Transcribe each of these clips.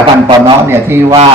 าบันปอนอเนี่ยที่ว่า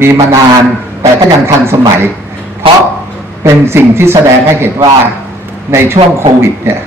มีมานานแต่ก็ยังทันสมัย เพราะเป็นสิ่งที่แสดงให้เห็นว่าในช่วงโควิดเนี่ย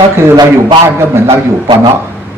ก็คือเราอยู่บ้านก็เหมือนเราอยู่ปอนอ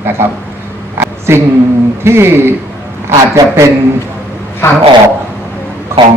นะครับ สิ่งที่อาจจะเป็นทางออกของ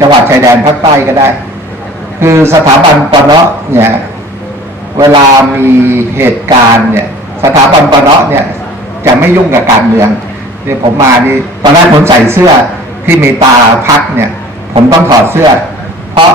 จังหวัดชายแดนภาคใต้ก็ได้ คือสถาบันปอนอเนี่ยเวลามีเหตุการณ์เนี่ยสถาบันปอนะเนี่ย จะไม่ยุ่งกับการเมืองเนี่ยผมมานี่ตอนแรกผมใส่เสื้อที่มีตาพักเนี่ย ผมต้องถอดเสื้อ เพราะ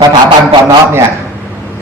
สถาบันปนอเนี่ย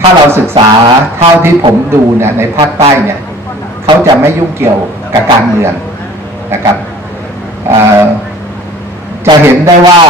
ถ้าเราศึกษาเท่าที่ผมดูเนี่ยในภาคใต้เนี่ยเขาจะไม่ยุ่งเกี่ยวกับการเมืองนะครับจะเห็นได้ว่า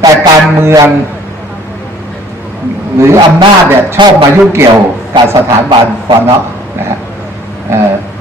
แต่การเมืองหรืออำนาจเนี่ยชอบมายุ่งเกี่ยวกับสถาบันฟอนเนาะนะฮะเอ่อ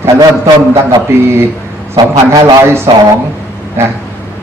จะเริ่มต้นตั้งแต่ปี 2502 นะ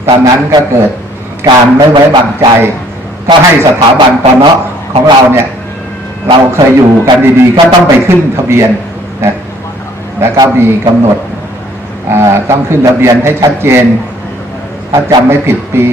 ตอนนั้นก็เกิดการไม่ไว้วางใจ ก็ให้สถาบันปอนเนาะของเราเนี่ย เราเคยอยู่กันดีๆ ก็ต้องไปขึ้นทะเบียนนะ แล้วก็มีกำหนดอ่าต้องขึ้นทะเบียนให้ชัดเจน ถ้าจำไม่ผิดปี 2000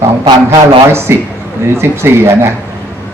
2510 หรือ 14นะ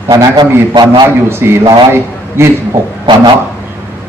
ตอนนั้นก็มีปอนออยู่ 400 426ปอนอ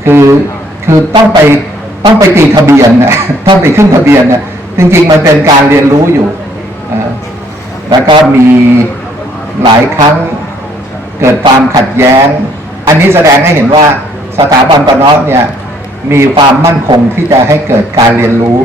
คือคือต้องไปต้องไปตีทะเบียนนะต้องไปขึ้นทะเบียนนะจริงๆมันเป็นการเรียนรู้อยู่อ่าแล้วก็มีหลายครั้งเกิดความขัดแย้ง อันนี้แสดงให้เห็นว่าสถาบันปอนอเนี่ยมีความมั่นคงที่จะให้เกิดการเรียนรู้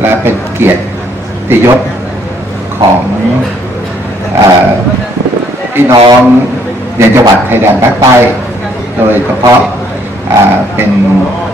และเป็นเกียรติยศของอพี่น้อง ในจังหวัดชายแดนภาคใต้ โดยเฉพาะเป็น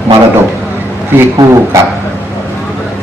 มรดกที่คู่กับ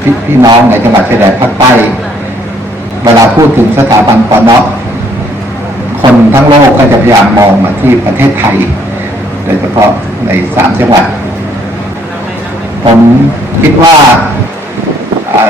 พพี่น้องในจังหวัดชายแดนภาคใต้ เวลาพูดถึงสถาบันปอนอคนทั้งโลกก็จะพยายามมองมาที่ประเทศไทย โดยเฉพาะในสามจังหวัด ผมคิดว่า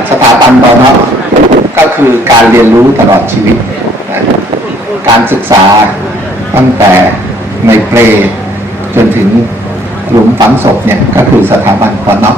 สถาบันปอนอก็คือการเรียนรู้ตลอดชีวิต การศึกษา ตั้งแต่ในเปลจนถึงหลุมฝังศพเนี่ยก็คือสถาบันปอนอ